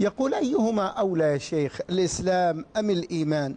يقول أيهما أولى يا شيخ الإسلام أم الإيمان؟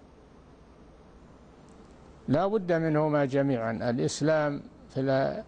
لا بد منهما جميعا الإسلام في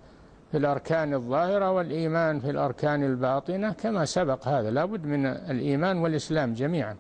في الأركان الظاهرة والإيمان في الأركان الباطنة كما سبق هذا لا بد من الإيمان والإسلام جميعا.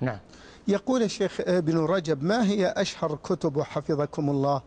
نعم. يقول الشيخ ابن رجب ما هي أشهر كتب حفظكم الله؟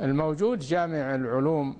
الموجود جامع العلوم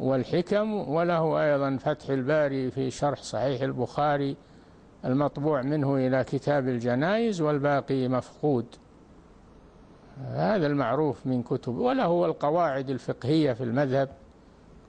والحكم وله أيضا فتح الباري في شرح صحيح البخاري المطبوع منه إلى كتاب الجنائز والباقي مفقود. هذا المعروف من كتب وله القواعد الفقهية في المذهب.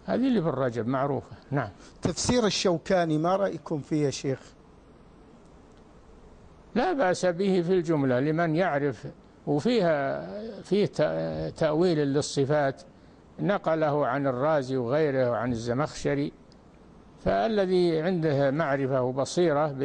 هذه اللي في الرجب معروفة. نعم. تفسير الشوكاني ما رأيكم فيه يا شيخ؟ لا بأس به في الجملة لمن يعرف وفيها فيه تأ- تأويل للصفات. نقله عن الرازي وغيره وعن الزمخشري فالذي عنده معرفة وبصيرة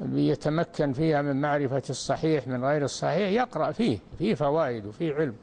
بيتمكن فيها من معرفة الصحيح من غير الصحيح يقرأ فيه فيه فوائد وفيه علم.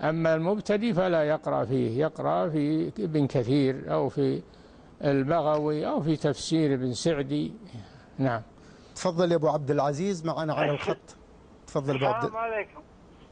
أما المبتدي فلا يقرأ فيه يقرأ في ابن كثير أو في البغوي أو في تفسير ابن سعدي. نعم. تفضل يا أبو عبد العزيز معنا على الخط. تفضل أبو عبد السلام عليكم.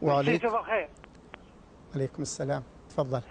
وعليكم بخير عليكم السلام. تفضل.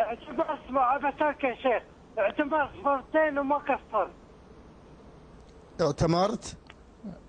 اعتبر اسمع بسألك يا شيخ. اعتبر صفرتين وما كفر اعتمرت؟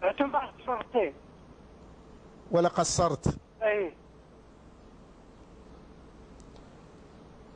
اعتبر صفرتين ولا قصرت؟ إي.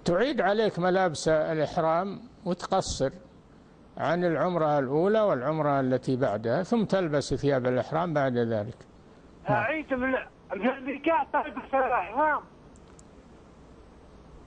تعيد عليك ملابس الإحرام وتقصر عن العمرة الأولى والعمرة التي بعدها ثم تلبس ثياب الإحرام بعد ذلك. أعيد من من الميقات تلبس الإحرام.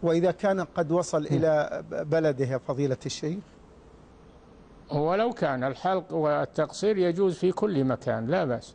وإذا كان قد وصل إلى بلده يا فضيلة الشيخ؟ ولو كان الحلق والتقصير يجوز في كل مكان لا بأس.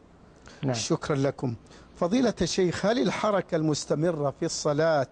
نعم. شكرا لكم. فضيلة الشيخ هل الحركة المستمرة في الصلاة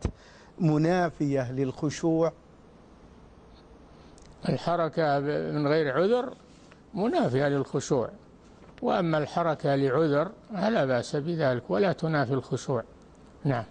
منافية للخشوع؟ الحركة من غير عذر منافية للخشوع. وأما الحركة لعذر فلا بأس بذلك ولا تنافي الخشوع. نعم.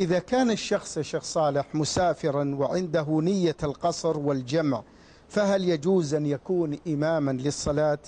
إذا كان الشخص شيخ صالح مسافرا وعنده نية القصر والجمع فهل يجوز أن يكون إماما للصلاة؟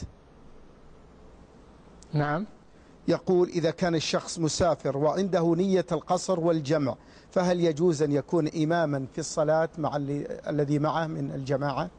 نعم. يقول إذا كان الشخص مسافر وعنده نية القصر والجمع فهل يجوز أن يكون إماما في الصلاة مع الذي معه من الجماعة؟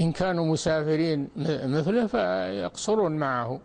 إن كانوا مسافرين مثله فيقصرون معه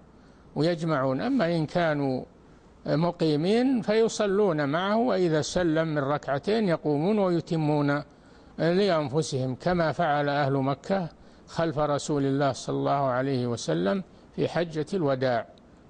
ويجمعون أما إن كانوا مقيمين فيصلون معه وإذا سلم من ركعتين يقومون ويتمون لأنفسهم كما فعل أهل مكة خلف رسول الله صلى الله عليه وسلم في حجة الوداع.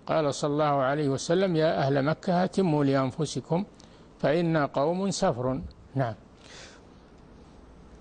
قال صلى الله عليه وسلم يا أهل مكة أتموا لأنفسكم فإنا قوم سفر. نعم.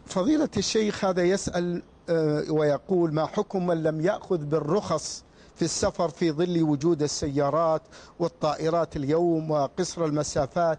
فضيلة الشيخ هذا يسأل آه، ويقول ما حكم من لم يأخذ بالرخص في السفر في ظل وجود السيارات والطائرات اليوم وقصر المسافات؟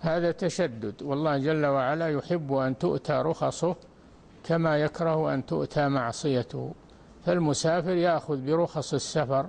هذا تشدد. والله جل وعلا يحب أن تؤتى رخصه كما يكره أن تؤتى معصيته. فالمسافر يأخذ برخص السفر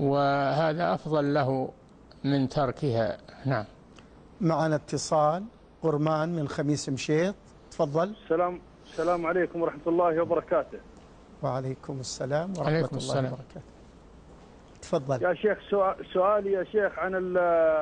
وهذا أفضل له من تركها. نعم. معنا اتصال. قرمان من خميس مشيط. تفضل. السلام السلام عليكم ورحمة الله وبركاته. وعليكم السلام ورحمة عليكم الله السلام. وبركاته. تفضل. يا شيخ سؤال سؤالي يا شيخ عن ال-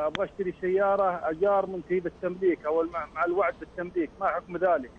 أبغى أشتري سيارة أجار منتهي بالتمليك أو الم- مع الوعد بالتمليك ما حكم ذلك؟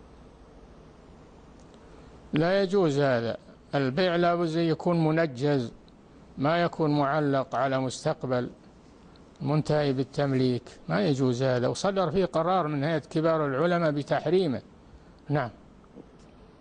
لا يجوز هذا. البيع لابد يكون منجز ما يكون معلق على مستقبل منتهي بالتمليك. ما يجوز هذا. وصدر فيه قرار من هيئة كبار العلماء بتحريمه. نعم.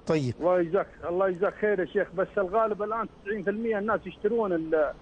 طيب. الله يجزاك الله يجزاك خير يا شيخ. بس الغالب الآن 90% الناس يشترون ال-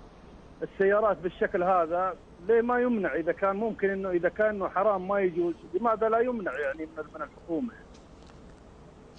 السيارات بالشكل هذا. ليه ما يمنع؟ إذا كان ممكن إنه إذا كان إنه حرام ما يجوز. لماذا لا يمنع يعني من من الحكومة؟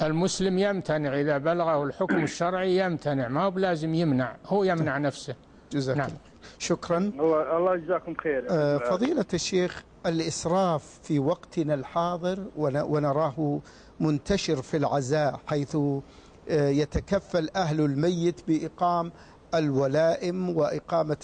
المسلم يمتنع. إذا بلغه الحكم الشرعي يمتنع. ما هو بلازم يمنع. هو يمنع نفسه. جزاك نعم. الله شكرا. الله الله يجزاكم خير يا آه،. فضيلة الشيخ الإسراف في وقتنا الحاضر ون- ونراه منتشر في العزاء حيث آه، يتكفل أهل الميت بإقام الولائم وإقامة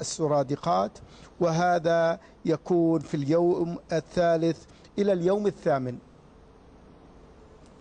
السرادقات. وهذا يكون في اليوم الثالث إلى اليوم الثامن.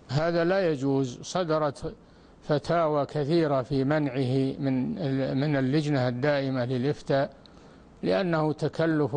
هذا لا يجوز. صدرت فتاوى كثيرة في منعه من من اللجنة الدائمة للإفتاء لأنه تكلف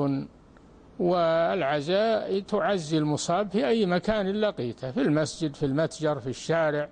والعزاء تعزي المصاب في أي مكان لقيته في المسجد في المتجر في الشارع.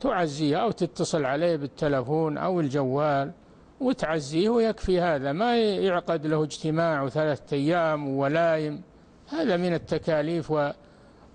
تعزيه أو تتصل عليه بالتلفون أو الجوال وتعزيه ويكفي هذا. ما يعقد له اجتماع وثلاثة أيام وولايم. هذا من التكاليف و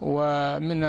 ومن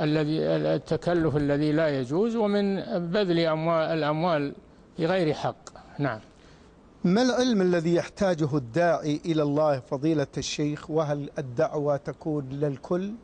الذي التكلف الذي لا يجوز ومن بذل أموال الأموال بغير حق. نعم. ما العلم الذي يحتاجه الداعي إلى الله فضيلة الشيخ؟ وهل الدعوة تكون للكل؟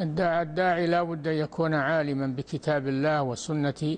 الداعي, الداعي لا بد يكون عالما بكتاب الله وسنة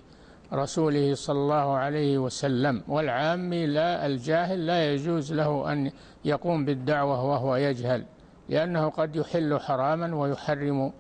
رسوله صلى الله عليه وسلم والعامي لا الجاهل لا يجوز له أن يقوم بالدعوة وهو يجهل لأنه قد يحل حراما ويحرم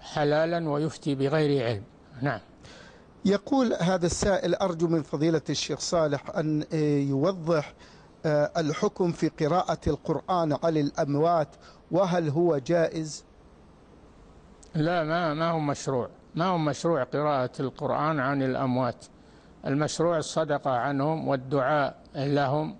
حلالا ويفتي بغير علم. نعم. يقول هذا السائل أرجو من فضيلة الشيخ صالح أن آه، يوضح آه، الحكم في قراءة القرآن على الأموات وهل هو جائز؟ لا ما ما هو مشروع. ما هو مشروع قراءة القرآن عن الأموات؟ المشروع الصدقة عنهم والدعاء لهم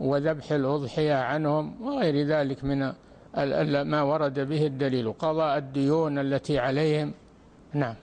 وذبح الأضحية عنهم وغير ذلك من ما ورد به الدليل. قضاء الديون التي عليهم. نعم.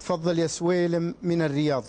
تفضل يا سويلم من الرياض.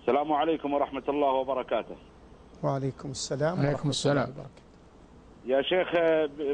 السلام عليكم ورحمة الله وبركاته. وعليكم السلام عليكم ورحمة السلام. يا شيخ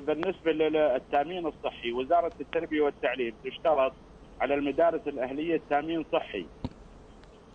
بالنسبة للتأمين الصحي وزارة التربية والتعليم تشترط على المدارس الأهلية تأمين صحي.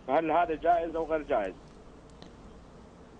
فهل هذا جائز أو غير جائز؟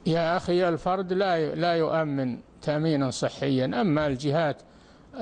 يا أخي الفرد لا لا يؤمن تأمينا صحيا. أما الجهات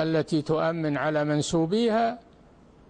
التي تؤمن على منسوبيها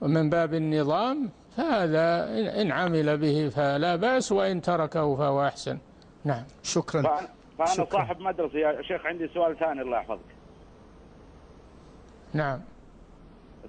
ومن باب النظام فهذا إن- إن عمل به فلا بأس وإن تركه فهو أحسن. نعم. شكرا. فأنا, فأنا شكراً. صاحب مدرسة يا شيخ عندي سؤال ثاني الله يحفظك. نعم.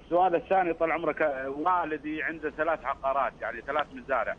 السؤال الثاني طال عمرك والدي عنده ثلاث عقارات يعني ثلاث مزارع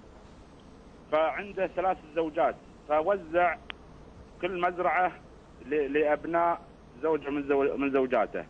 فعنده ثلاث زوجات فوزع كل مزرعة ل- لأبناء زوجة من زو- من زوجاته.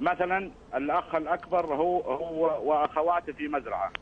مثلا الأخ الأكبر هو هو وأخواته في مزرعة.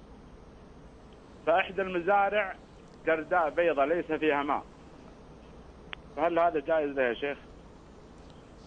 فإحدى المزارع جرداء بيضة ليس فيها ماء. فهل هذا جائز يا شيخ؟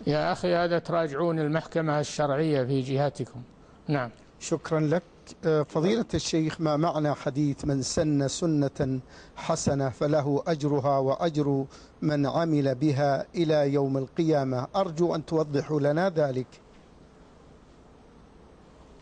يا أخي هذا تراجعون المحكمة الشرعية في جهاتكم. نعم. شكرا لك. آه، فضيلة الشيخ ما معنى حديث من سن سنة حسنة فله أجرها وأجر من عمل بها إلى يوم القيامة؟ أرجو أن توضحوا لنا ذلك.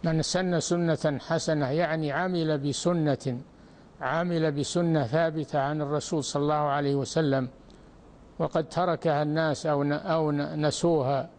من سن سنة حسنة يعني عمل بسنة عمل بسنة ثابتة عن الرسول صلى الله عليه وسلم وقد تركها الناس أو أو نسوها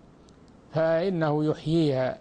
فإنه يحييها.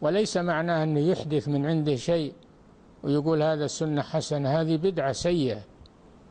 وليس معناه أنه يحدث من عنده شيء ويقول هذا السنة حسنة هذه بدعة سيئة.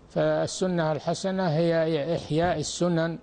فالسنة الحسنة هي إحياء السنن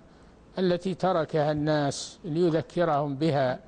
التي تركها الناس ليذكرهم بها.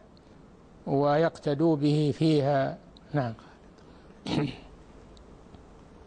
ويقتدوا به فيها. نعم.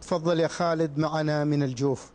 تفضل يا خالد معنا من الجوف.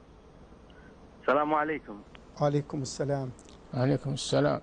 السلام عليكم. وعليكم السلام. عليكم السلام.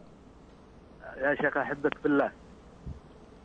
يا شيخ أحبك بالله.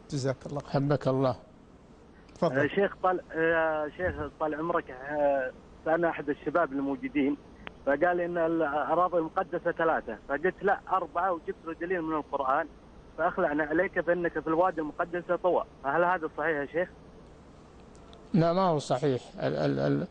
جزاك الله حبك الله. يا تفضل شيخ طال يا شيخ طال عمرك آه، سألنا أحد الشباب الموجودين. فقال إن الأراضي المقدسة ثلاثة. فقلت لا أربعة وجبت دليل من القرآن. فأخلعنا عليك فإنك في الوادي المقدس طوى. هل هذا صحيح يا شيخ؟ لا ما هو صحيح. ال ال ال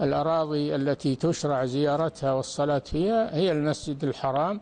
الأراضي التي تشرع زيارتها والصلاة فيها هي المسجد الحرام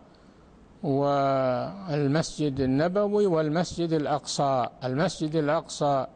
والمسجد النبوي والمسجد الأقصى. المسجد الأقصى.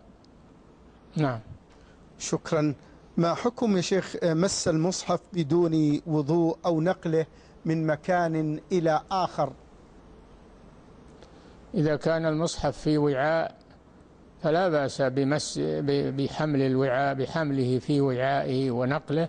نعم. شكرا. ما حكم يا شيخ مس المصحف بدون وضوء أو نقله من مكان إلى آخر؟ إذا كان المصحف في وعاء فلا بأس بمس بحمل الوعاء بحمله في وعائه ونقله.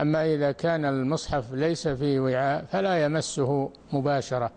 أما إذا كان المصحف ليس في وعاء فلا يمسه مباشرة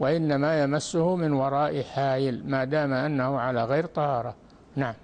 وإنما يمسه من وراء حائل ما دام أنه على غير طهارة. نعم.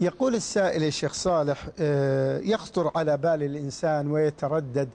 يقول السائل يا شيخ صالح آه، يخطر على بال الإنسان ويتردد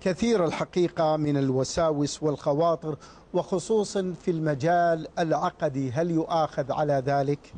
كثير الحقيقة من الوساوس والخواطر وخصوصا في المجال العقدي. هل يؤاخذ على ذلك؟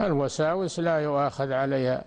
الوساوس لا يؤاخذ عليها.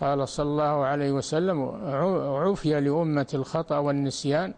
قال صلى الله عليه وسلم "عو- عفي لأمة الخطأ والنسيان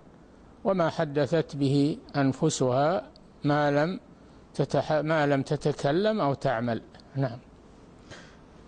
وما حدثت به أنفسها ما لم تتح... ما لم تتكلم أو تعمل. نعم.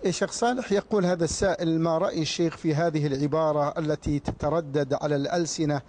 يا شيخ صالح يقول هذا السائل ما رأي الشيخ في هذه العبارة التي تتردد على الألسنة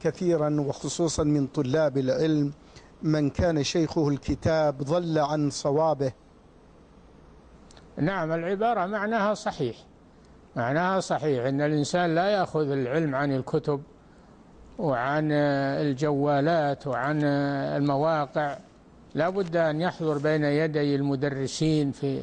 كثيرا وخصوصا من طلاب العلم؟ من كان شيخه الكتاب ضل عن صوابه؟ نعم العبارة معناها صحيح. معناها صحيح أن الإنسان لا يأخذ العلم عن الكتب وعن الجوالات وعن المواقع. لا بد أن يحضر بين يدي المدرسين في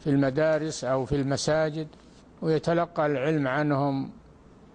في المدارس أو في المساجد ويتلقى العلم عنهم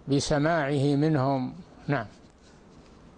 بسماعه منهم. نعم.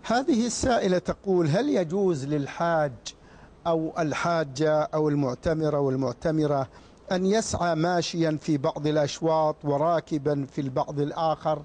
هذه السائلة تقول هل يجوز للحاج أو الحاجة أو المعتمرة والمعتمرة أن يسعى ماشيا في بعض الأشواط وراكبا في البعض الآخر؟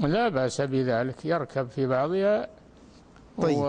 لا بأس بذلك يركب في بعضها طيب. و...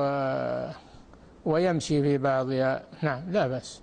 ويمشي في بعضها. نعم لا بأس.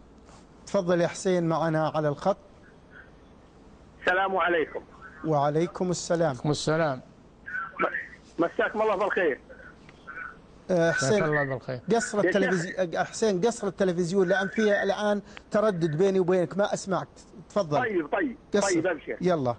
تفضل يا حسين معنا على الخط. السلام عليكم. وعليكم السلام. عليكم السلام. مساكم الله بالخير. آه، حسين الله بالخير. قصر. التلفزيون حسين قصر التلفزيون لأن فيها الآن تردد بيني وبينك ما أسمعك. تفضل. طيب طيب قصر. طيب ابشر يلا.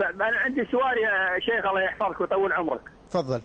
أنا عندي سؤال يا شيخ الله يحفظك ويطول عمرك. تفضل.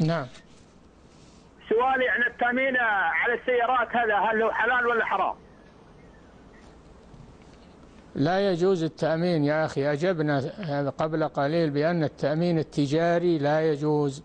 نعم. سؤالي عن التامين على السيارات هذا هل هو حلال ولا حرام؟ لا يجوز التأمين يا أخي أجبنا هذا قبل قليل بأن التأمين التجاري لا يجوز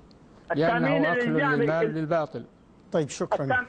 التأمين لأنه أكل الإلزامي للمال بالباطل طيب شكرا التام-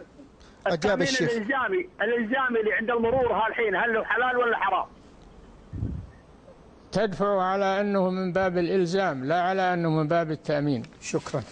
أجاب التأمين الشيخ. الإلزامي الإلزامي اللي عند المرور هالحين هل هو حلال ولا حرام؟ تدفع على أنه من باب الإلزام لا على أنه من باب التأمين شكرا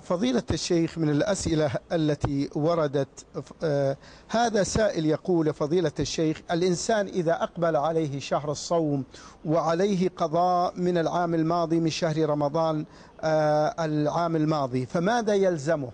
فضيلة الشيخ من الأسئلة التي وردت آه، هذا سائل يقول فضيلة الشيخ الإنسان إذا أقبل عليه شهر الصوم وعليه قضاء من العام الماضي من شهر رمضان آه، العام الماضي فماذا يلزمه؟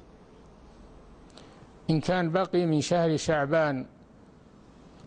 إن كان بقي من شهر شعبان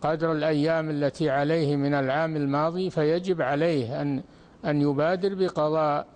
قدر الأيام التي عليه من العام الماضي فيجب عليه أن أن يبادر بقضاء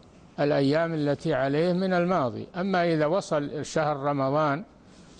الأيام التي عليه من الماضي. أما إذا وصل شهر رمضان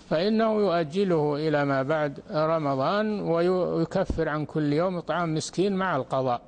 فإنه يؤجله إلى ما بعد رمضان ويكفر عن كل يوم إطعام مسكين مع القضاء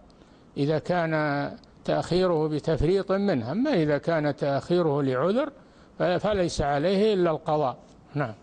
إذا كان تأخيره بتفريط منه. أما إذا كان تأخيره لعذر فليس عليه إلا القضاء. نعم.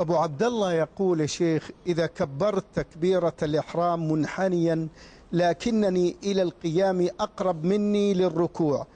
أبو عبد الله يقول يا شيخ إذا كبرت تكبيرة الإحرام منحنيا لكنني إلى القيام أقرب مني للركوع.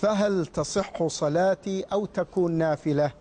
فهل تصح صلاتي أو تكون نافلة؟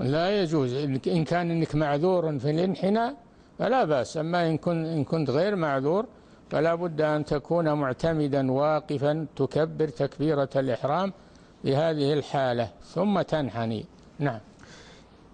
لا يجوز. إن كان إنك معذور في الانحناء فلا بأس. أما إن كنت إن كنت غير معذور فلا بد أن تكون معتمدا واقفا تكبر تكبيرة الإحرام بهذه الحالة. ثم تنحني. نعم.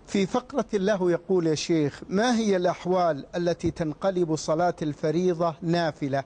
في فقرة الله يقول يا شيخ ما هي الأحوال التي تنقلب صلاة الفريضة نافلة؟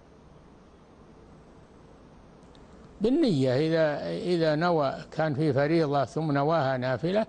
بالنية إذا إذا نوى كان في فريضة ثم نواها نافلة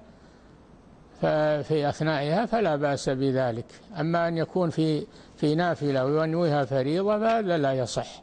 ففي أثنائها فلا بأس بذلك. أما أن يكون في في نافلة وينويها فريضة فهذا لا يصح.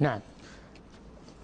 نعم.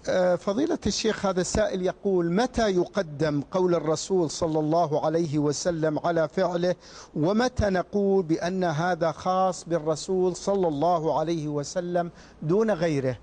آه، فضيلة الشيخ هذا السائل يقول متى يقدم قول الرسول صلى الله عليه وسلم على فعله؟ ومتى نقول بأن هذا خاص بالرسول صلى الله عليه وسلم دون غيره؟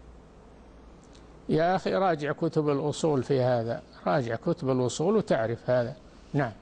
يا أخي راجع كتب الأصول في هذا. راجع كتب الأصول وتعرف هذا. نعم.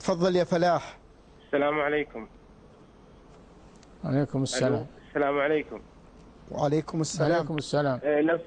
تفضل يا فلاح. السلام عليكم. عليكم السلام. السلام عليكم. وعليكم السلام. عليكم السلام. آه، لو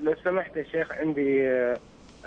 لو سمحت يا شيخ عندي آه،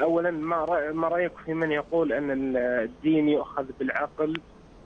اولا ما ما رأيك في من يقول أن ال- الدين يؤخذ بالعقل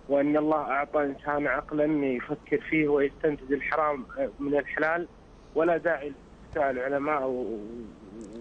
وأن الله أعطى إنسان عقلا يفكر فيه ويستنتج الحرام آه، من الحلال؟ ولا داعي لسؤال العلماء و-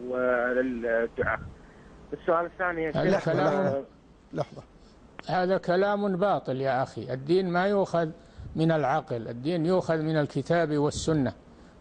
وللدعاء. السؤال الثاني يا هذا شيخ كلام- آه، لحظة. هذا كلام باطل يا أخي. الدين ما يؤخذ من العقل الدين يؤخذ من الكتاب والسنة.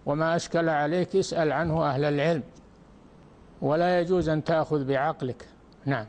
وما أشكل عليك اسأل عنه أهل العلم. ولا يجوز أن تأخذ بعقلك. نعم.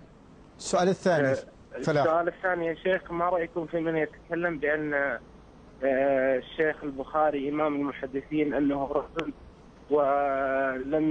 السؤال الثاني فلاح السؤال الثاني يا شيخ ما رأيكم في من يتكلم بأن آه، الشيخ البخاري إمام المحدثين أنه رجل ولم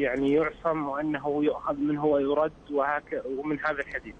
يعني يعصم وأنه يؤخذ منه ويرد وهكذا ومن هذا الحديث.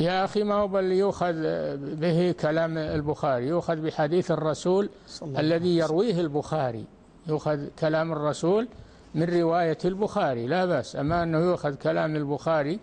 يا أخي ما هو بل يؤخذ به كلام البخاري؟ يؤخذ بحديث الرسول صلى الله الذي عليه وسلم. يرويه البخاري. يؤخذ كلام الرسول من رواية البخاري. لا بأس. أما أنه يؤخذ كلام البخاري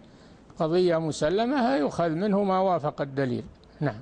قضية مسلمة يؤخذ منه ما وافق الدليل. نعم.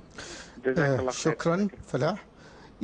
جزاك آه، الله خير. شكرا. فلاح.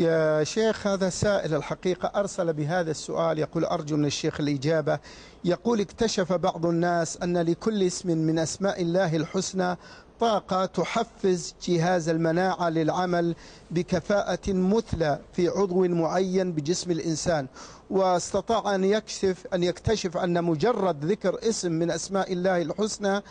يا شيخ هذا سائل الحقيقة أرسل بهذا السؤال يقول أرجو من الشيخ الإجابة. يقول اكتشف بعض الناس أن لكل اسم من أسماء الله الحسنى طاقة تحفز جهاز المناعة للعمل بكفاءة مثلى في عضو معين بجسم الإنسان واستطاع أن يكشف أن يكتشف أن مجرد ذكر اسم من أسماء الله الحسنى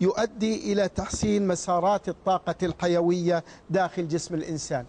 يؤدي إلى تحسين مسارات الطاقة الحيوية داخل جسم الإنسان.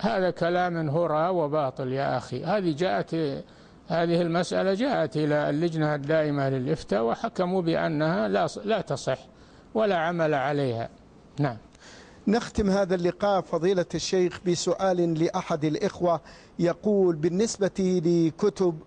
هذا كلام هرى وباطل يا أخي. هذه جاءت هذه المسألة جاءت إلى اللجنة الدائمة للإفتاء وحكموا بأنها لا لا تصح ولا عمل عليها. نعم. نختم هذا اللقاء فضيلة الشيخ بسؤال لأحد الإخوة يقول بالنسبة لكتب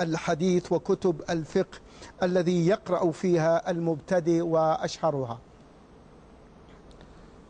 الحديث وكتب الفقه الذي يقرأ فيها المبتدئ وأشهرها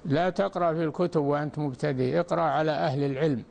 لا تقرأ في الكتب وأنت مبتدئ اقرأ على أهل العلم.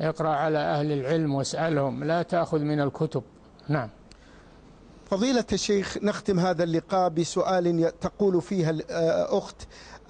اقرأ على أهل العلم واسألهم لا تأخذ من الكتب. نعم. فضيلة الشيخ نختم هذا اللقاء بسؤال تقول فيها الأخت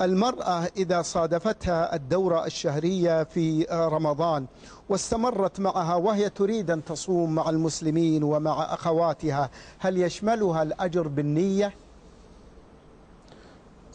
المرأة إذا صادفتها الدورة الشهرية في رمضان واستمرت معها وهي تريد أن تصوم مع المسلمين ومع أخواتها هل يشملها الأجر بالنية؟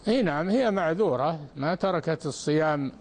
إي نعم هي معذورة. ما تركت الصيام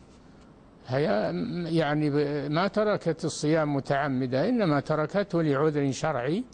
هي يعني ما تركت الصيام متعمدة إنما تركته لعذر شرعي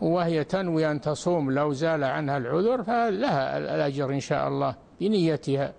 وهي تنوي أن تصوم لو زال عنها العذر فلها الأجر إن شاء الله بنيتها.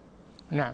نعم.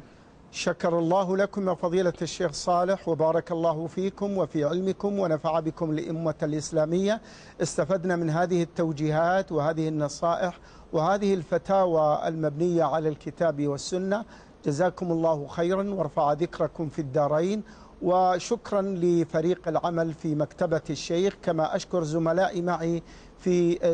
شكر الله لكم يا فضيلة الشيخ صالح وبارك الله فيكم وفي علمكم ونفع بكم لأمة الإسلامية. استفدنا من هذه التوجيهات وهذه النصائح وهذه الفتاوى المبنية على الكتاب والسنة. جزاكم الله خيرا ورفع ذكركم في الدارين. وشكرا لفريق العمل في مكتبة الشيخ. كما أشكر زملائي معي في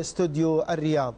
استوديو الرياض.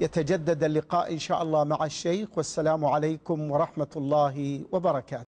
يتجدد اللقاء إن شاء الله مع الشيخ. والسلام عليكم ورحمة الله وبركاته.